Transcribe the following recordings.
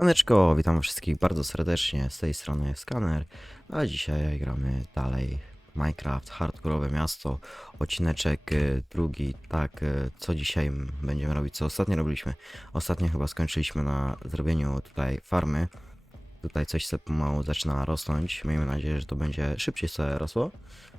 Maneczko, witam wszystkich bardzo serdecznie, z tej strony Skaner, a dzisiaj gramy dalej Minecraft, hardkorowe miasto, odcineczek y, drugi, tak, y, co dzisiaj będziemy robić, co ostatnio robiliśmy, ostatnio chyba skończyliśmy na zrobieniu tutaj farmy, tutaj coś sobie pomału zaczyna rosnąć, miejmy nadzieję, że to będzie szybciej sobie rosło,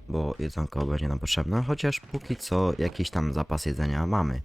bo jedzonko będzie nam potrzebne, chociaż póki co jakiś tam zapas jedzenia mamy.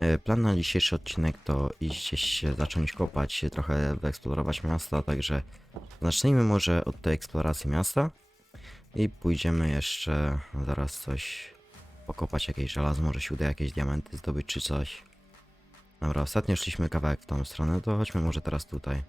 E, Plan na dzisiejszy odcinek to iść się zacząć kopać, trochę wyeksplorować miasta, także zacznijmy może od tej eksploracji miasta i pójdziemy jeszcze zaraz coś pokopać, jakieś żelazo, może się uda jakieś diamenty zdobyć czy coś. Dobra, ostatnio szliśmy kawałek w tą stronę, to chodźmy może teraz tutaj.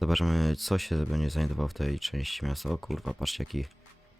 Zobaczymy co się będzie znajdowało w tej części miasta. O kurwa, patrzcie jaki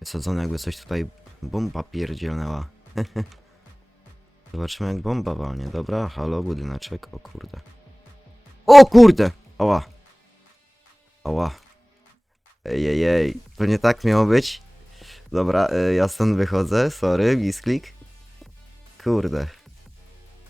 wysadzony jakby coś tutaj bomba pierdzielnęła. Zobaczymy jak bomba walnie. Dobra, halo, budyneczek. O kurde. O kurde! Ała. Ała. Ej, ej, ej. To nie tak miało być? Dobra, e, ja stąd wychodzę. Sorry, misklik. Kurde.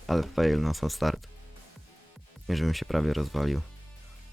Ale fail na sam start. Nie, żebym się prawie rozwalił.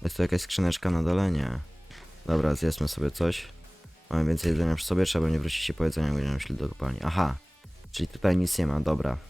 Jest to jakaś skrzyneczka na dole? Nie. Dobra, zjedzmy sobie coś. Mamy więcej jedzenia przy sobie, trzeba będzie wrócić się po jedzeniu, będziemy szli do kopalni. Aha. Czyli tutaj nic nie ma, dobra.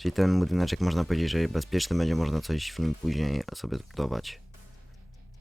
Czyli ten budyneczek można powiedzieć, że bezpieczny będzie można coś w nim później sobie zbudować.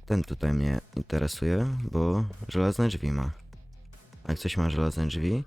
Ten tutaj mnie interesuje, bo żelazne drzwi ma. A jak coś ma żelazne drzwi?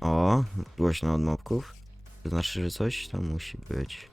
O, głośno od mobków. To znaczy, że coś tam musi być.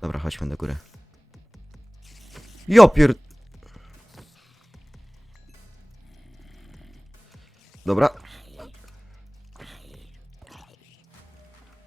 Dobra, chodźmy do góry. Jo pier... Dobra,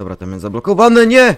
Dobra, tam jest zablokowane, nie!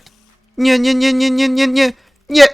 Nie, nie, nie, nie, nie, nie, nie, nie!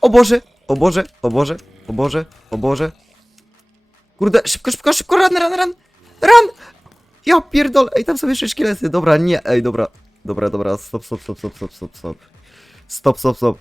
O Boże, o Boże, o Boże, o Boże, o Boże. Kurde, szybko, szybko, szybko, ran, ran, ran, ran! Ja pierdolę, ej, tam są jeszcze szkielety, dobra, nie, ej, dobra, dobra, dobra, stop, stop, stop, stop, stop, stop, stop. Stop, stop, stop.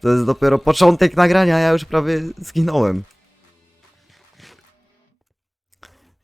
To jest dopiero początek nagrania, ja już prawie zginąłem.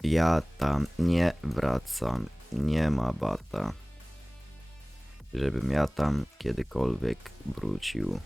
Ja tam nie wracam, nie ma bata żebym ja tam kiedykolwiek wrócił.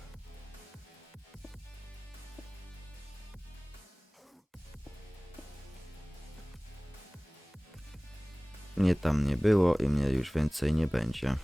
Mnie tam nie było i mnie już więcej nie będzie.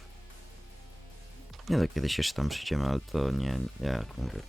Nie no, kiedyś jeszcze tam przyjdziemy, ale to nie, nie jak mówię.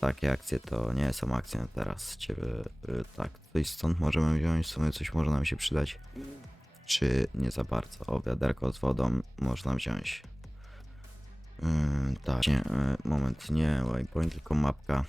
Takie akcje to nie są akcje teraz. Ciebie, y, tak, coś stąd możemy wziąć, w sumie coś może nam się przydać. Czy nie za bardzo? O, wiaderko z wodą można wziąć. Yy, tak, nie, yy, moment, nie waypoint, tylko mapka.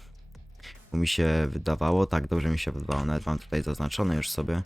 Bo mi się wydawało, tak dobrze mi się wydawało, nawet mam tutaj zaznaczone już sobie,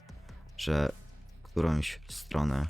że którąś stronę...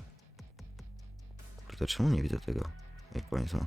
Kurde, czemu nie widzę tego waypointu?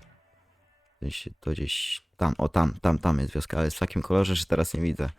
To gdzieś tam, o tam, tam, tam jest wioska, ale jest w takim kolorze, że teraz nie widzę.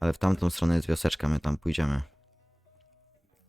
Ale w tamtą stronę jest wioseczka, my tam pójdziemy.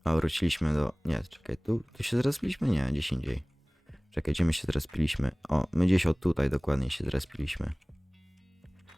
A wróciliśmy do... Nie, czekaj, tu, tu się zrespiliśmy? Nie, gdzieś indziej. Czekaj, gdzie my się zrespiliśmy? O, my gdzieś od tutaj dokładnie się zrespiliśmy.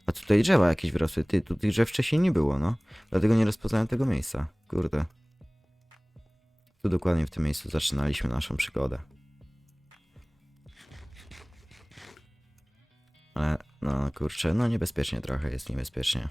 A tutaj drzewa jakieś wyrosły. Ty, tu tych drzew wcześniej nie było, no. Dlatego nie rozpoznałem tego miejsca. Kurde. Tu dokładnie w tym miejscu zaczynaliśmy naszą przygodę. Ale, no kurczę, no niebezpiecznie trochę, jest niebezpiecznie.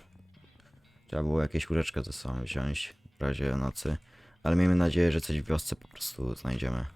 Trzeba było jakieś łóżeczko ze sobą wziąć w razie nocy. Ale miejmy nadzieję, że coś w wiosce po prostu znajdziemy.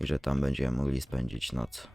I że tam będziemy mogli spędzić noc.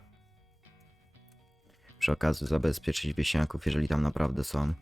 Przy okazji zabezpieczyć wieśniaków, jeżeli tam naprawdę są.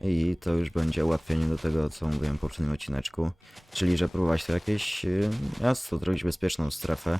I to już będzie ułatwienie do tego, co mówiłem w poprzednim odcineczku. Czyli, że próbować to jakieś yy, miasto, zrobić bezpieczną strefę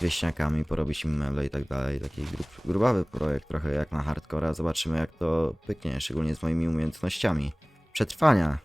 wieśniakami, porobić im meble i tak dalej. Taki grub, grubawy projekt, trochę jak na hardcora. Zobaczymy jak to pyknie, szczególnie z moimi umiejętnościami przetrwania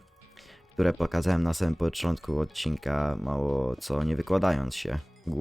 które pokazałem na samym początku odcinka, mało co nie wykładając się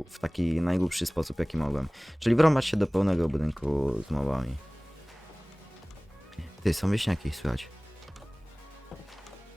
w taki najgłupszy sposób, jaki mogłem. Czyli wrąbać się do pełnego budynku z mobami. Ty, są wieśniaki, słychać.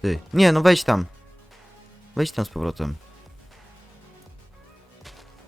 Ty, nie, no wejdź tam. Wejdź tam z powrotem.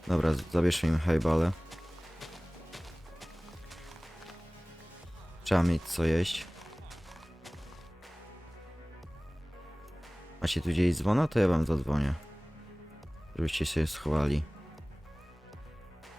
Dobra, zabierzmy im hajbale. Trzeba mieć co jeść. Macie tu gdzieś dzwona? To ja wam zadzwonię. Żebyście się schowali.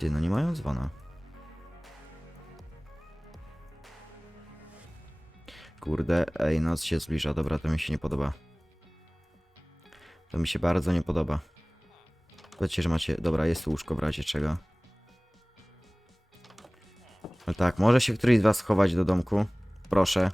Ty, no nie mają dzwona. Kurde, ej, noc się zbliża, dobra, to mi się nie podoba. To mi się bardzo nie podoba. Powiedzcie, że macie... Dobra, jest łóżko w razie czego. No tak, może się któryś z was schować do domku? Proszę.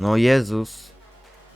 No Jezus.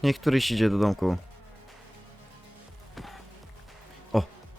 Niech któryś idzie do domku.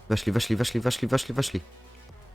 Weszli, weszli, weszli, weszli, weszli, weszli.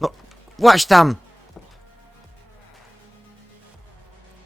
No, właź tam!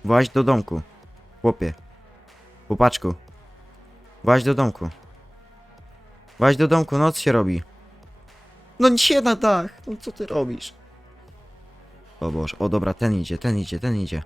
Właź do domku. Chłopie. Chłopaczku. Właź do domku. Właź do domku, noc się robi. No nie na dach! No co ty robisz? O Boże, o dobra, ten idzie, ten idzie, ten idzie.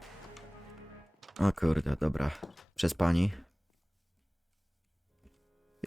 O kurde, dobra. Przez pani.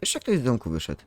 Jeszcze ktoś z domku wyszedł.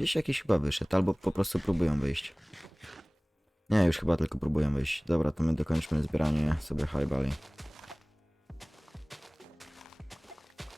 Gdzieś jakiś chyba wyszedł, albo po prostu próbują wyjść. Nie, już chyba tylko próbują wyjść. Dobra, to my dokończmy zbieranie sobie highbally.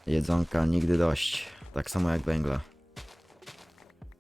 Jedzonka nigdy dość. Tak samo jak węgla.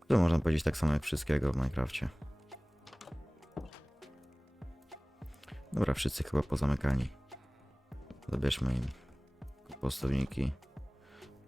To można powiedzieć tak samo jak wszystkiego w Minecrafcie. Dobra, wszyscy chyba pozamykani. Zabierzmy im postawniki.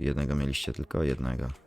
Jednego mieliście tylko? Jednego.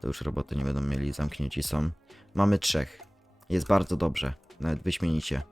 To już roboty nie będą mieli, zamknięci są. Mamy trzech. Jest bardzo dobrze. Nawet wyśmienicie.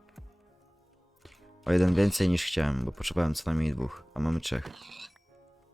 O jeden więcej niż chciałem, bo potrzebowałem co najmniej dwóch, a mamy trzech.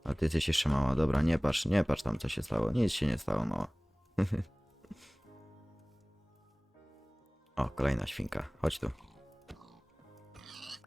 A ty jesteś jeszcze mała, dobra, nie patrz, nie patrz tam co się stało, nic się nie stało, mała. o, kolejna świnka, chodź tu.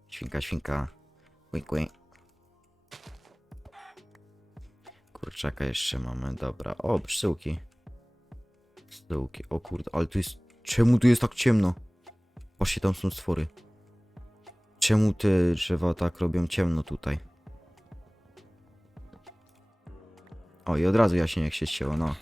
Świnka, świnka. Wink, wink. Kurczaka jeszcze mamy, dobra. O, pszczółki. O kurde, ale tu jest... Czemu tu jest tak ciemno? Patrzcie, tam są stwory. Czemu te drzewa tak robią ciemno tutaj? O, i od razu jasieniek się ścięło, no.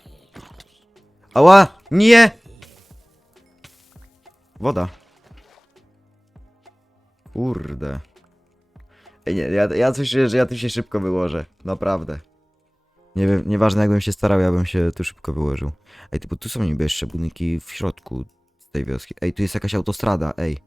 Ała! Nie! Woda. Kurde. Ej, nie, ja, ja coś że ja tu się szybko wyłożę. Naprawdę. Nie wiem, nieważne jakbym się starał, ja bym się tu szybko wyłożył. Ej, bo tu są niby jeszcze budynki w środku tej wioski. Ej, tu jest jakaś autostrada, ej.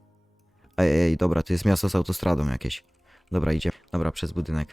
Ej, ej, dobra, to jest miasto z autostradą jakieś. Dobra, idzie. Dobra, przez budynek.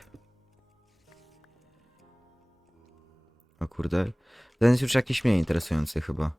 O kurde. Ten jest już jakiś mniej interesujący chyba.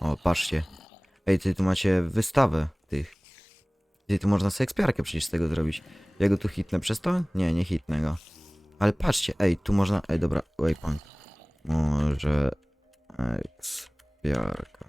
O, patrzcie. Ej, ty tu macie wystawę tych. Ty tu można sobie ekspiarkę przecież z tego zrobić. Ja go tu hitnę przez to? Nie, nie hitnę go. Ale patrzcie, ej, tu można... Ej, dobra, waypoint. Może... Ekspiarka.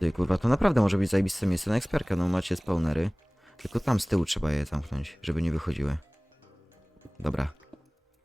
Ty, kurwa, to naprawdę może być zajebiste miejsce na eksperkę, no macie spawnery. Tylko tam z tyłu trzeba je zamknąć, żeby nie wychodziły. Dobra.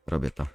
Robię to.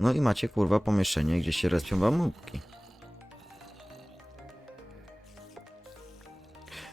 No i macie, kurwa, pomieszczenie, gdzie się respią wam.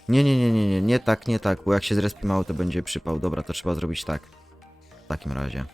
Nie, nie, nie, nie, nie, nie tak, nie tak, bo jak się zrespi mało, to będzie przypał. Dobra, to trzeba zrobić tak. W takim razie.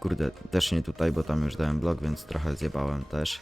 Kurde, też nie tutaj, bo tam już dałem blok, więc trochę zjebałem też.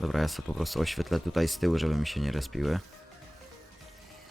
Dobra, ja sobie po prostu oświetlę tutaj z tyłu, żeby mi się nie respiły.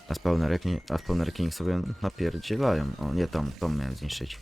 A spawnerki, a spawnerki sobie napierdzielają. O, nie, tą, tą miałem zniszczyć.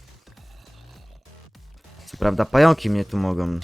Co prawda pająki mnie tu mogą...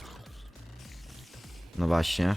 No właśnie.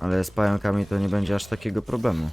Ale z pająkami to nie będzie aż takiego problemu.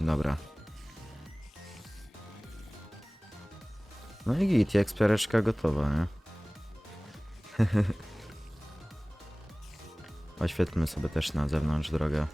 Dobra. No i git, ekspiareczka gotowa, nie? Oświetlmy sobie też na zewnątrz drogę.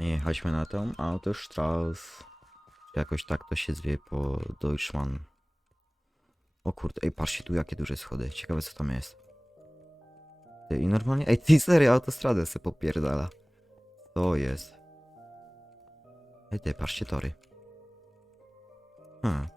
I chodźmy na tą Autostrasse. Jakoś tak to się zwie po Deutschmann. O kurde, ej patrzcie tu jakie duże schody. Ciekawe co tam jest. Ty, I normalnie, ej ty serio autostradę se popierdala. To jest. Ej ty, patrzcie tory. Hmm.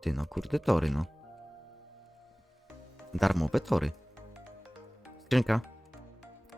Ty no kurde tory no. Darmowe tory. Skrzynka.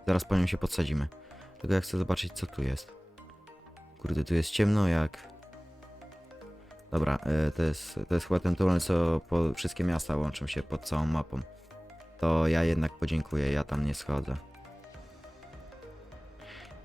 Zaraz po nią się podsadzimy. Tylko ja chcę zobaczyć co tu jest. Kurde, tu jest ciemno jak... Dobra, e, to jest, to jest chyba ten tunel, co po wszystkie miasta łączą się pod całą mapą. To ja jednak podziękuję, ja tam nie schodzę.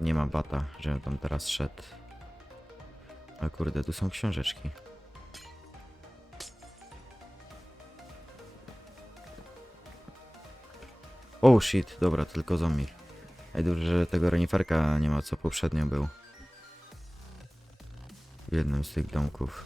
Nie ma bata, żebym tam teraz szedł. A kurde, tu są książeczki. Oh shit, dobra, tylko zombie. Ej, dobrze, że tego reniferka nie ma, co poprzednio był. W jednym z tych domków.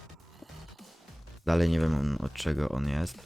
Dalej nie wiem od czego on jest.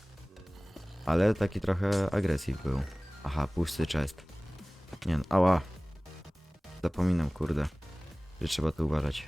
Ale taki trochę agresyw był. Aha, pusty chest. Nie no, ała. Zapominam, kurde. Że trzeba tu uważać.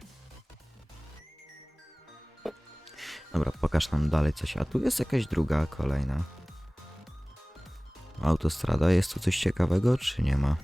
Dobra, pokaż nam dalej coś. A tu jest jakaś druga, kolejna. Autostrada. Jest tu coś ciekawego, czy nie ma?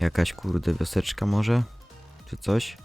Jakaś kurde wioseczka może? Czy coś?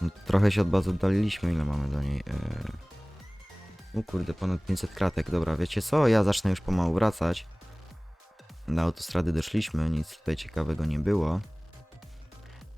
No, trochę się od bazy oddaliliśmy. Ile mamy do niej? Eee... O kurde, ponad 500 kratek. Dobra, wiecie co? Ja zacznę już pomału wracać. Na autostrady doszliśmy, nic tutaj ciekawego nie było.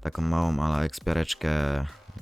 Taką małą, ale ekspiareczkę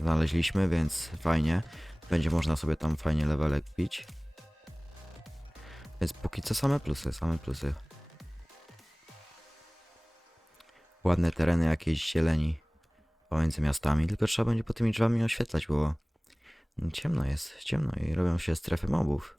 znaleźliśmy, więc fajnie. Będzie można sobie tam fajnie levelek pić. Więc póki co same plusy, same plusy. Ładne tereny, jakieś zieleni pomiędzy miastami, tylko trzeba będzie po tymi drzwiami oświetlać, bo ciemno jest, ciemno i robią się strefy mobów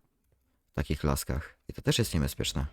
w takich laskach. I to też jest niebezpieczne.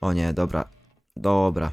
O nie, dobra, dobra.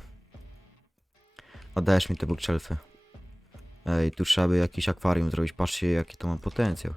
Oddajesz mi te bookshelfy. Ej, tu trzeba by jakiś akwarium zrobić, patrzcie jaki to ma potencjał.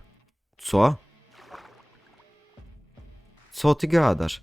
Co? Co ty gadasz?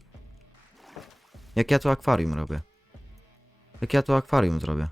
Jak ja to akwarium robię? Jak ja to akwarium zrobię?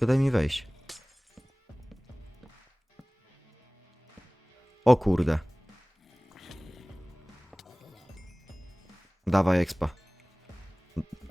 Daj mi wejść. O kurde. Dawaj expa.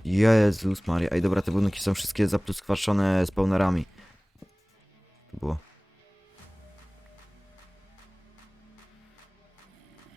Jezus Maria. Ej dobra, te budynki są wszystkie zapluskwaszone spawnerami. To było.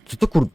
Co to kur...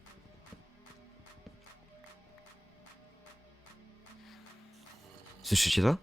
Słyszycie to?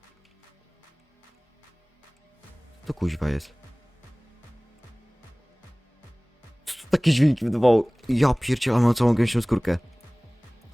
To kuźwa jest. Co takie dźwięki wydawało? Ja pierdzielę, mam całą gęsią skórkę.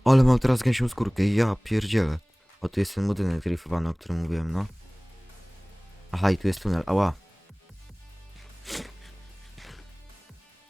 Ale mam teraz gęsią skórkę, ja pierdzielę. O, tu jest ten budynek dryfowany, o którym mówiłem, no. Aha, i tu jest tunel, ała.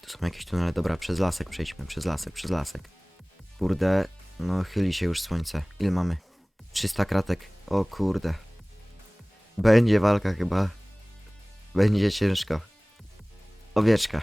Tu są jakieś tunele, dobra, przez lasek przejdźmy, przez lasek, przez lasek. Kurde, no chyli się już słońce. Ile mamy? 300 kratek. O kurde. Będzie walka chyba. Będzie ciężko. Owieczka.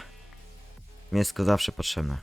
Mięsko zawsze potrzebne.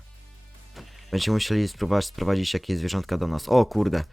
Będziemy musieli spróbować sprowadzić jakieś zwierzątka do nas. O kurde.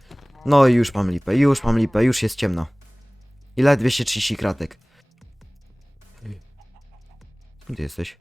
No i już mam lipę, już mam lipę, już jest ciemno. Ile? 230 kratek. Skąd ty jesteś?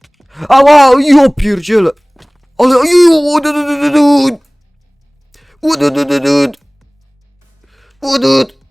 Ała! Jo pierdziele! Ale... Ududududud! Ududududud! Udud!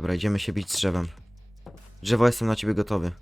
Dobra, idziemy się bić z drzewem. Drzewo, jestem na ciebie gotowy.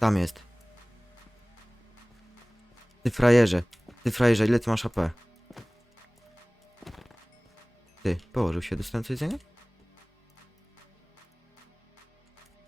Tam jest. Ty frajerze. Ty frajerze, ile ty masz AP? Ty, położył się, dostałem coś z niego?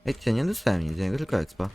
Ej, ty, nie dostałem nic z niego, tylko expa.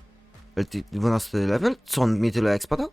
Ale ty, 12 level? Co, on mi tyle expa dał?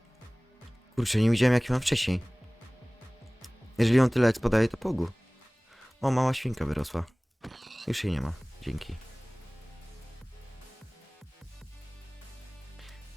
Kurczę, nie widziałem jaki mam wcześniej. Jeżeli on tyle expa daje, to pogu. O, mała świnka wyrosła. Już jej nie ma, dzięki.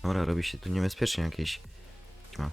Dobra, robi się tu niebezpiecznie jakieś... Ma.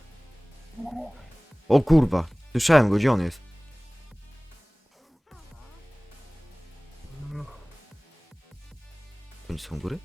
O kurwa! Słyszałem go, gdzie on jest? To są góry?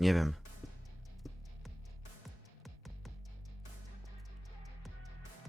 Nie wiem.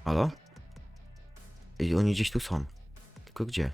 Halo? I oni gdzieś tu są. Tylko gdzie?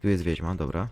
Tu jest wiedźma, dobra.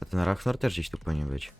A ten Arachnor też gdzieś tu powinien być.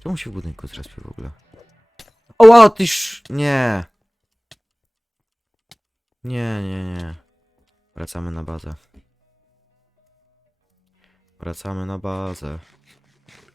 Czemu się w budynku zrespił w ogóle? O, tyż! Nie! Nie, nie, nie. Wracamy na bazę. Wracamy na bazę.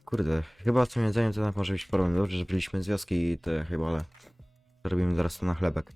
kurde, chyba z tym jedzeniem to jednak może być problem. Dobrze, że byliśmy z wioski i te chyba, ale robimy zaraz to na chlebek.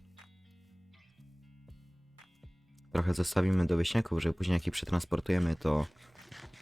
Trochę zostawimy do wieśniaków, żeby później jak ich przetransportujemy, to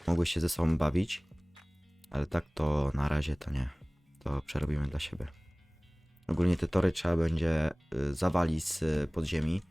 mogły się ze sobą bawić. Ale tak to na razie to nie. To przerobimy dla siebie. Ogólnie te tory trzeba będzie y, zawalić z podziemi,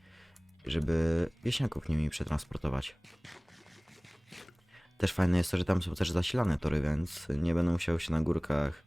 żeby wieśniaków nimi przetransportować. Też fajne jest to, że tam są też zasilane tory, więc nie będą musiały się na górkach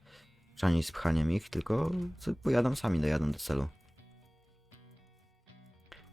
chrzanić z pchaniem ich, tylko pojadą sami, dojadą do celu.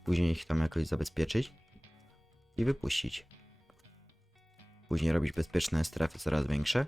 Później ich tam jakoś zabezpieczyć i wypuścić. Później robić bezpieczne strefy coraz większe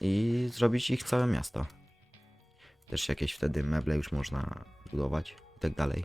i zrobić ich całe miasto. Też jakieś wtedy meble już można budować i tak dalej.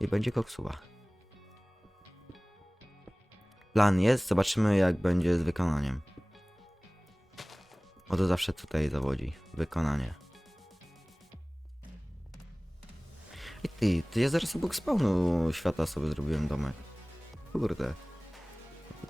I będzie koksuwa. Plan jest, zobaczymy jak będzie z wykonaniem. O to zawsze tutaj zawodzi. Wykonanie. I ty, ty ja zaraz obok spawnu świata sobie zrobiłem domek. Kurde.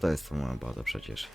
To jest to moja baza przecież.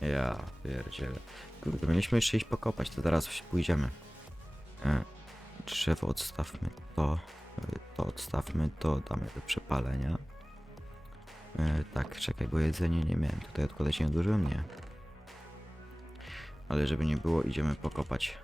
Ja pierdzielę. Kurde, mieliśmy jeszcze iść pokopać, to zaraz pójdziemy. E, drzewo odstawmy to. To odstawmy to, damy do przepalenia. E, tak, czekaj, bo jedzenie nie miałem. Tutaj odkładać nie odłożyłem? Nie. Ale żeby nie było, idziemy pokopać.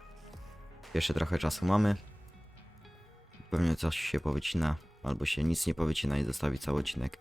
Jeszcze trochę czasu mamy. Pewnie coś się powycina, albo się nic nie powycina i zostawi cały odcinek.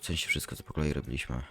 W sensie wszystko, co po kolei robiliśmy.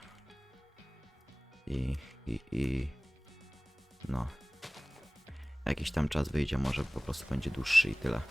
I, i, i... No. Jakiś tam czas wyjdzie, może po prostu będzie dłuższy i tyle.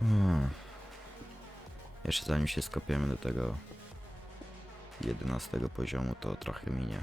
Hmm. Jeszcze zanim się skopiemy do tego 11 poziomu, to trochę minie.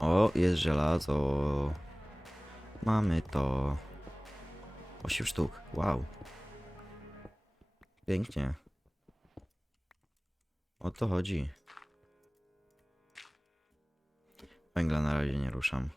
O, jest żelazo. Mamy to. 8 sztuk. Wow. Pięknie. O to chodzi. Węgla na razie nie ruszam.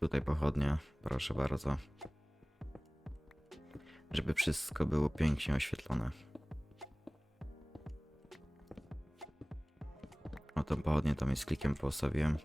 Tutaj pochodnia, proszę bardzo. Żeby wszystko było pięknie oświetlone. Pochodnię tam jest klikiem postawiłem.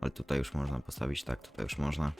Ale tutaj już można postawić, tak, tutaj już można.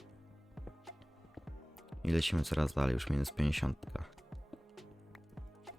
I lecimy coraz dalej, już minus 50.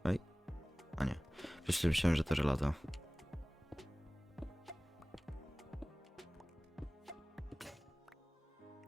Ej. A nie. Przecież myślałem, że to żelazo.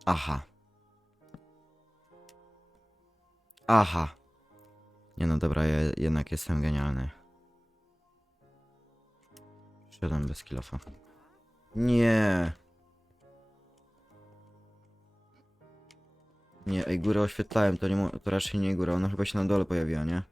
Aha. Aha. Nie no dobra, ja jednak jestem genialny. Szedłem bez kilofa. Nie. Nie, ej, górę oświetlałem, to, nie, to raczej nie góra, ona chyba się na dole pojawiła, nie?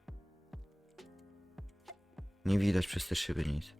Nie widać przez te szyby nic.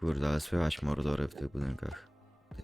Kurde, ale słychać mordory w tych budynkach.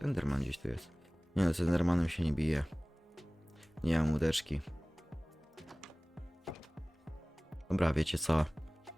Enderman gdzieś tu jest. Nie no, z Endermanem się nie bije. Nie mam łódeczki. Dobra, wiecie co?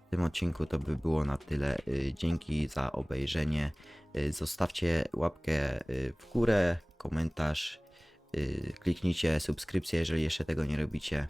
W tym odcinku to by było na tyle. Y, Dzięki za obejrzenie. Y, Zostawcie łapkę y, w górę, komentarz. Kliknijcie subskrypcję, jeżeli jeszcze tego nie robicie.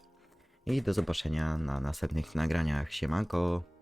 I do zobaczenia na następnych nagraniach. Siemanko!